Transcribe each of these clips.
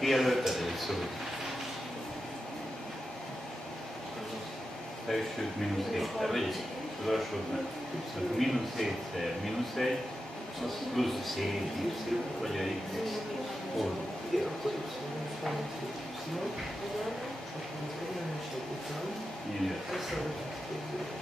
kijelölted egy szót. Felsőt mínusz 7 vagy az alsódnak. Szóval mínusz 7-szer mínusz 1, az plusz 7 y, vagy a x. Hol?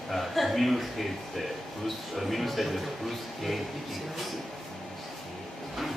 Tehát mínusz 7-szer plusz, a mínusz 1 az plusz 7x.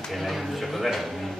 Kell leírni csak az eredmény.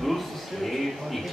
Plusz 7x.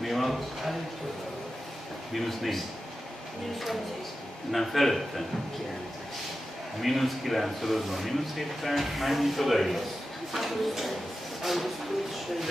Mi van? Mínusz 4. Nem felőttem. Mínusz 9 szorozva mínusz 7-tel, mennyit odaírsz?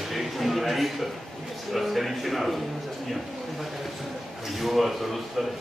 Tehát mindig leírtad? Azt szerint csinálod? Ja. Hogy jól szoroztad?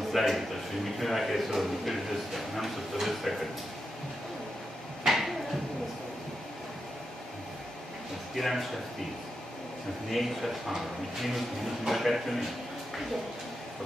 Azt leírtad, hogy mit kell szorozni, tirando suas filhas, seus negros, suas famílias, meninos, meninos, mulheres também.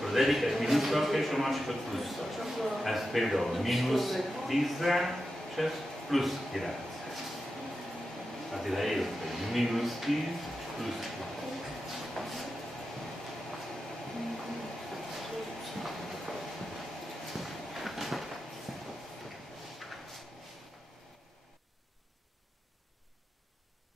Prozelikas minusa określono się pod plus. A spędzą minus liza przez plus kierat. A tyle jest minus lis plus kierat.